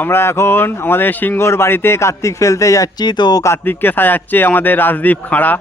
আমরা এখন আমাদের সিংহর বাড়িতে কার্তিক ফেলতে যাচ্ছি তো কার্তিককে সাজাচ্ছে আমাদের রাজদীপ খাঁড়া।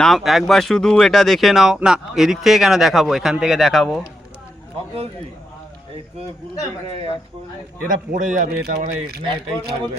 না একবার শুধু এটা দেখে নাও। না এদিক থেকে কেন দেখাবো? এখান থেকে দেখাবো। এটা পড়ে যাবে এটা মানে এখানে এটাই থাকবে।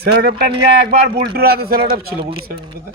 সেলোটেপটা নিয়ে একবার বুলটুর হাতে সেলোটেপ ছিল বুলটু সেলোটেপটাতে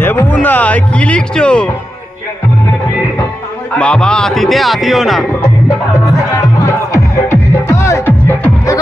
এ ববুন্দা কি লিখছো? বাবা, আতিতে আতিও না।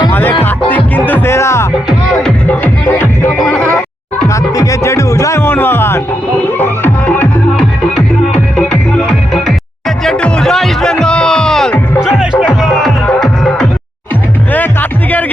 আমাদের কার্তিক কিন্তু সেরা। কার্তিকের জেঠু জয় মোহনবাগান জেঠু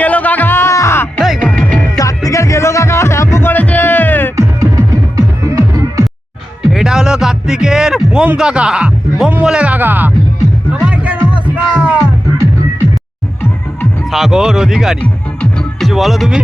গেল কাকা। কার্তিকের গেল কাকা শ্যাম্পু করেছে। এটা হলো কার্তিকের বোম কাকা বোম বলে কাকা। সাগর অধিকারী কিছু বলো তুমি?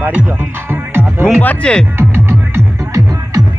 বাড়ি ঘুম পাচ্ছে?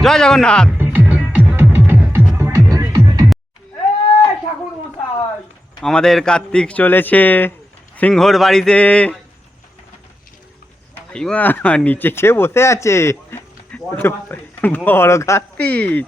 জয় জগন্নাথ। আমাদের কার্তিক চলেছে। সিংহর বাড়িতে। নিচে খেয়ে বসে আছে। বড় কার্তিক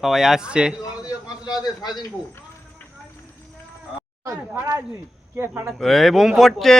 সবাই আসছে। এই বোম পড়ছে।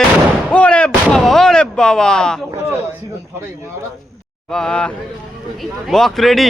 ওরে বাবা ওরে বাবা। Box ready.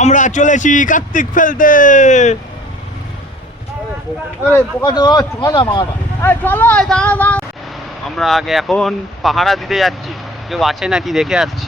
আমরা চলেছি কার্তিক ফেলতে। আমরা আগে এখন পাহারা দিতে যাচ্ছি। কেউ আছে নাকি দেখে আসছি।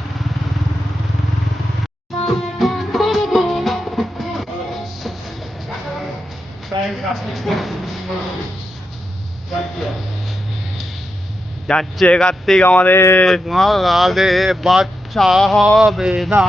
যাচ্ছে কার্তিক আমাদের। মাগালে বাচ্চা হবে না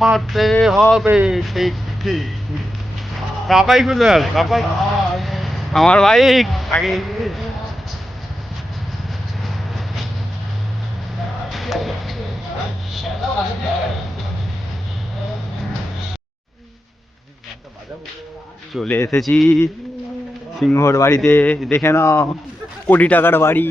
মারতে হবে ঠিক ঠিক কাকাই কোথায় কাকাই? আমার বাইক আগে। চলে এসেছি। সিংহর বাড়িতে, দেখে নাও। কোটি টাকার বাড়ি।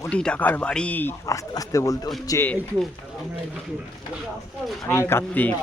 কোটি টাকার বাড়ি, আস্তে আস্তে বলতে হচ্ছে। এই কার্তিক,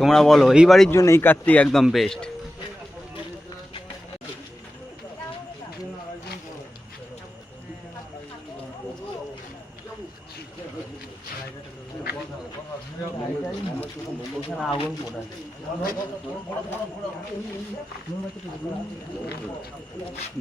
তোমরা বলো, এই বাড়ির জন্য এই কার্তিক একদম বেস্ট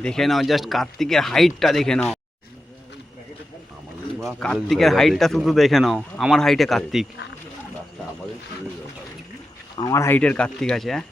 দেখে নাও জাস্ট কার্তিকের হাইটটা দেখে নাও। কার্তিকের হাইটটা শুধু দেখে নাও, আমার হাইটে কার্তিক। আমার হাইটের কার্তিক আছে হ্যাঁ?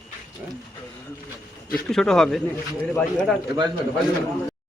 একটু ছোট হবে।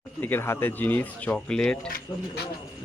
কার্তিকের হাতের জিনিস, চকলেট,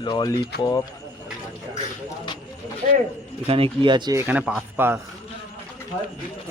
ললিপপ এখানে কি আছে? এখানে পাস পাস।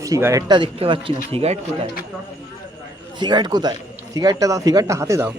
সিগারেটটা দেখতে পাচ্ছি না। সিগারেট কোথায়? সিগারেট কোথায়? সিগারেটটা দাও সিগারেটটা হাতে দাও।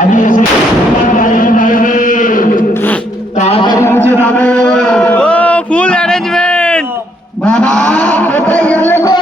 আমি এসে তাড়াতাড়ি ও ফুল অ্যারেঞ্জমেন্ট বাবা কোথায় গেলে গো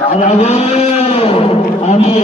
বাবা গো, আমি এসে গেছি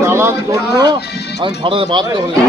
জ্বালার জন্য আমি ভাড়াতে বাধ্য হলাম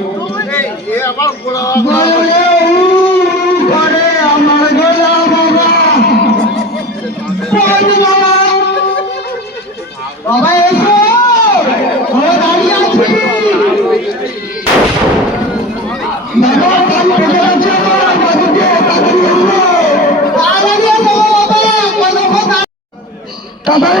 তাড়াতাড়ি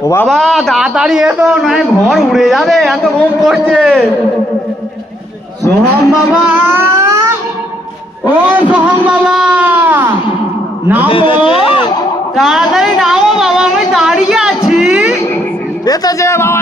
ও বাবা তাড়াতাড়ি এতো নয় ঘর উড়ে যাবে এত ঘুম পড়ছে সোহম বাবা। ও সোহম বাবা। নামো। তাড়াতাড়ি নামো বাবা আমি দাঁড়িয়ে আছি। বাবা বাবা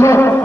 চলো দাঁড়াও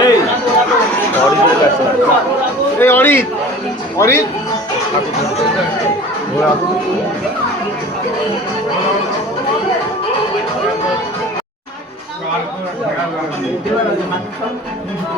এই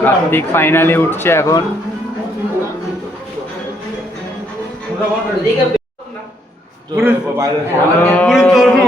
কার্তিক ফাইনালি উঠছে এখন।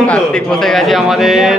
কার্তিক বসে গেছে আমাদের।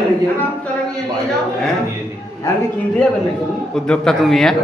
উদ্যোক্তা তুমি হ্যাঁ?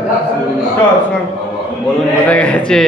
বসে গেছে।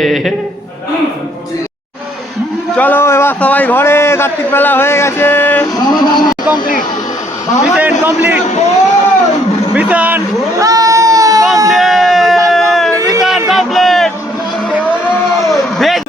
চলো এবার সবাই ঘরে কার্তিক মেলা হয়ে গেছে। Complete mission complete mission complete mission complete veg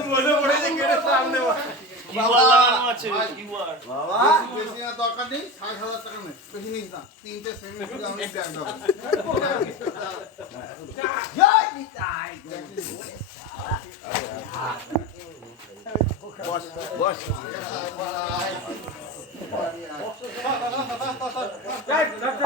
বেশি না দরকার নেই ষাট হাজার টাকা নেই। বেশি নিস না তিনটে সেমি আমি ব্যাগ দেবো।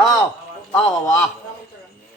আও আও বাবা।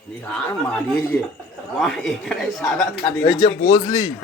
নিহার মারিয়েছে এখানে সাদা এই যে বজলি।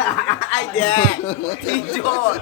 দেখ তিনজন।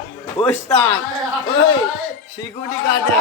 ওস্তাদ ওই সিকিউরিটি গার্ডে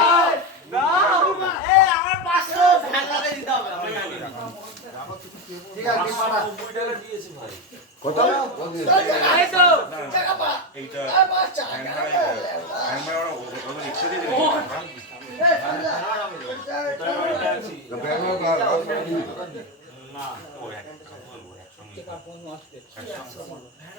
না।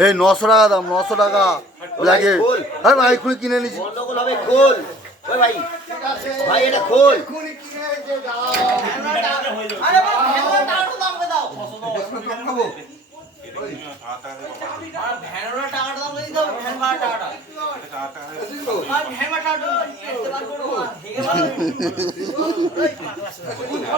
এই নশো টাকা দাম, নশো টাকা। লাগে। খোল। আরে ভাই এক্ষুনি কিনে নিছি হবে খোল ভাই ভাই এটা খোল আরে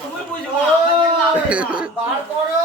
তুমি বুঝব বার করো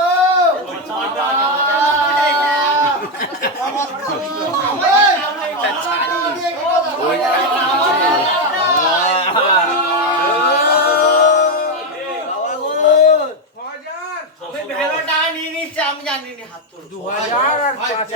ভেড়া টাকা নিয়ে নিচ্ছে আমি জানি নি হাত তোর দু হাজার আর পাঁচ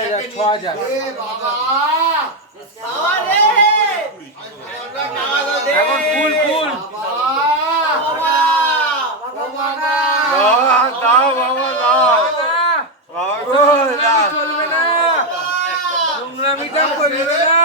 হাজার এখন ফুল ফুল। বাবা! বাবা! দাও বাবা দাও। বাবা গো, দাও। চলবে না। করবে না।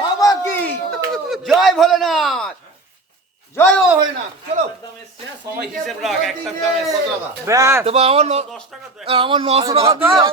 বাবা কি? জয় ভোলেনাথ। জয় বাবা ভোলেনাথ চলো। ব্যাস। তবে আমার ন- এ, আমার নশো টাকা দিয়ে দাও।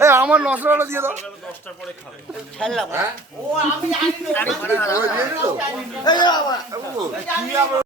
এ, আমার নশো টাকা দিয়ে দাও। ও আমি জানি না। এই বাবা, এ, বাবু, আমি জানি না।